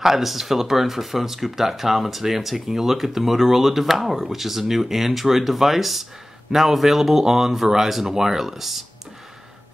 Hi, this is Philip Berne for Phonescoop.com and today I'm taking a look at the Motorola Devour, which is a new Android device now available on Verizon Wireless.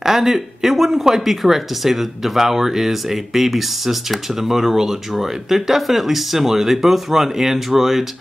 And it, it wouldn't quite be correct to say that Devour is a baby sister to the Motorola Droid. They're definitely similar. They both run Android,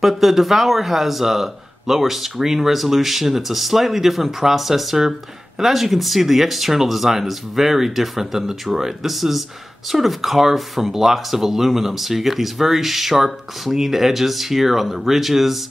but the Devour has a lower screen resolution, it's a slightly different processor, and as you can see, the external design is very different than the Droid. This is sort of carved from blocks of aluminum, so you get these very sharp, clean edges here on the ridges,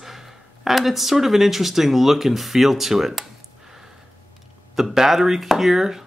and it's sort of an interesting look and feel to it. The battery here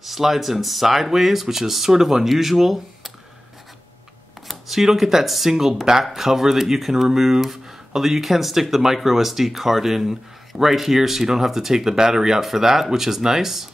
slides in sideways, which is sort of unusual. So you don't get that single back cover that you can remove, although you can stick the micro SD card in right here so you don't have to take the battery out for that, which is nice.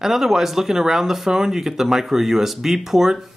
And otherwise, looking around the phone, you get the micro USB port.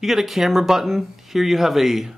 You get a camera button. Here you have a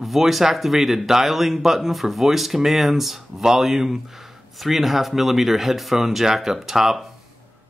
voice activated dialing button for voice commands, volume, 3.5 millimeter headphone jack up top.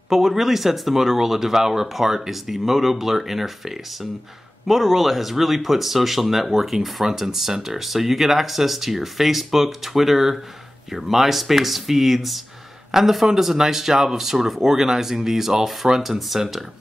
But what really sets the Motorola Devour apart is the Moto Blur interface. And Motorola has really put social networking front and center. So you get access to your Facebook, Twitter, your MySpace feeds, and the phone does a nice job of sort of organizing these all front and center.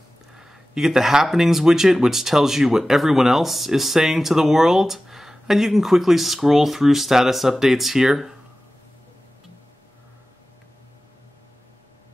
You get the Happenings widget, which tells you what everyone else is saying to the world, and you can quickly scroll through status updates here.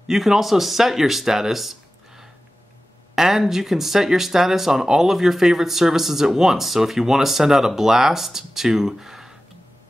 You can also set your status and you can set your status on all of your favorite services at once. So if you want to send out a blast to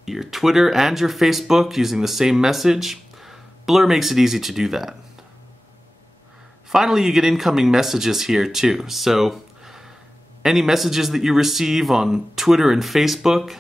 your Twitter and your Facebook using the same message, Blur makes it easy to do that. Finally, you get incoming messages here too. So any messages that you receive on Twitter and Facebook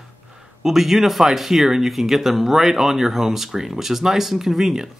will be unified here and you can get them right on your home screen, which is nice and convenient.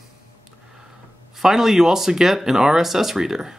Finally, you also get an RSS reader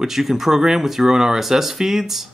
which you can program with your own RSS feeds.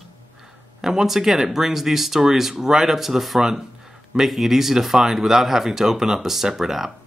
And once again, it brings these stories right up to the front, making it easy to find without having to open up a separate app.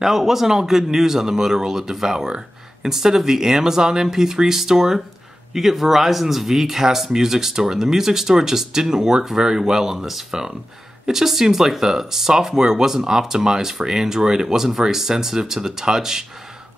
Now, it wasn't all good news on the Motorola Devour. Instead of the Amazon MP3 store, you get Verizon's VCast Music Store, and the music store just didn't work very well on this phone. It just seems like the software wasn't optimized for Android, it wasn't very sensitive to the touch.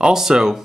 Also,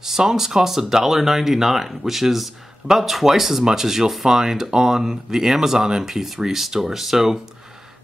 songs cost $1.99, which is about twice as much as you'll find on the Amazon MP3 store. So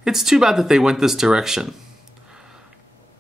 it's too bad that they went this direction.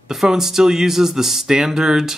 The phone still uses the standard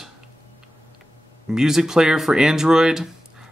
music player for Android,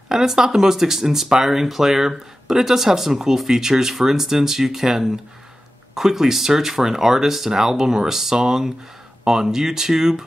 and it's not the most inspiring player, but it does have some cool features. For instance, you can quickly search for an artist, an album, or a song on YouTube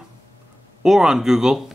or on Google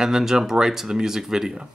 and then jump right to the music video.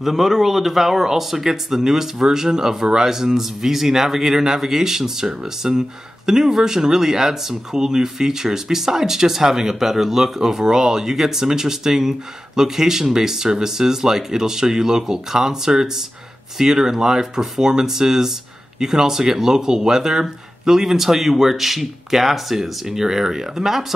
The Motorola Devour also gets the newest version of Verizon's VZ Navigator navigation service, and the new version really adds some cool new features. Besides just having a better look overall, you get some interesting location-based services like it'll show you local concerts, theater and live performances. You can also get local weather It'll even tell you where cheap gas is in your area. The maps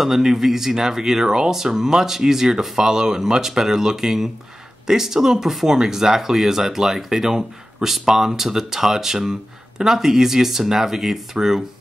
on the new VZ Navigator are also much easier to follow and much better looking. They still don't perform exactly as I'd like. They don't respond to the touch and they're not the easiest to navigate through.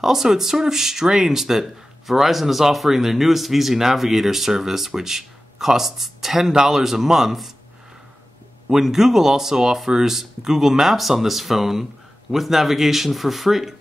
Also, it's sort of strange that Verizon is offering their newest VZ Navigator service, which costs $10 a month, when Google also offers Google Maps on this phone with navigation for free.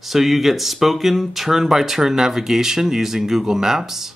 So you get spoken turn-by-turn -turn navigation using Google Maps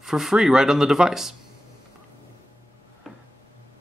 for free right on the device.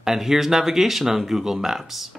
And here's navigation on Google Maps.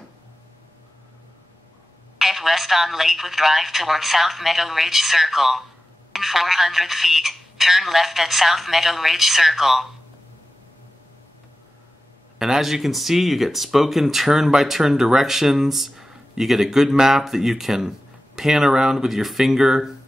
Head west on Lakewood Drive toward South Meadow Ridge Circle. In 400 feet, turn left at South Meadow Ridge Circle. And as you can see, you get spoken turn-by-turn -turn directions you get a good map that you can pan around with your finger.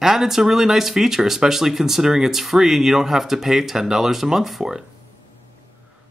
And it's a really nice feature, especially considering it's free and you don't have to pay $10 a month for it.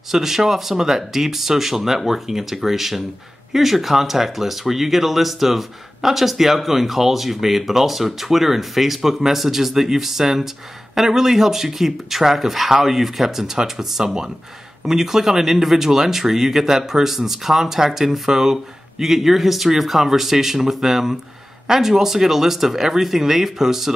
So to show off some of that deep social networking integration, here's your contact list where you get a list of not just the outgoing calls you've made, but also Twitter and Facebook messages that you've sent, and it really helps you keep track of how you've kept in touch with someone. And when you click on an individual entry, you get that person's contact info, you get your history of conversation with them, and you also get a list of everything they've posted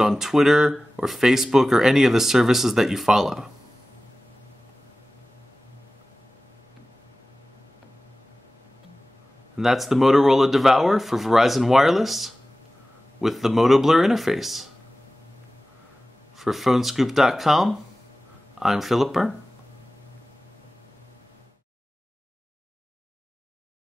on Twitter or Facebook or any of the services that you follow. And that's the Motorola Devour for Verizon Wireless with the MotoBlur interface. For PhoneScoop.com, I'm Philip Berne.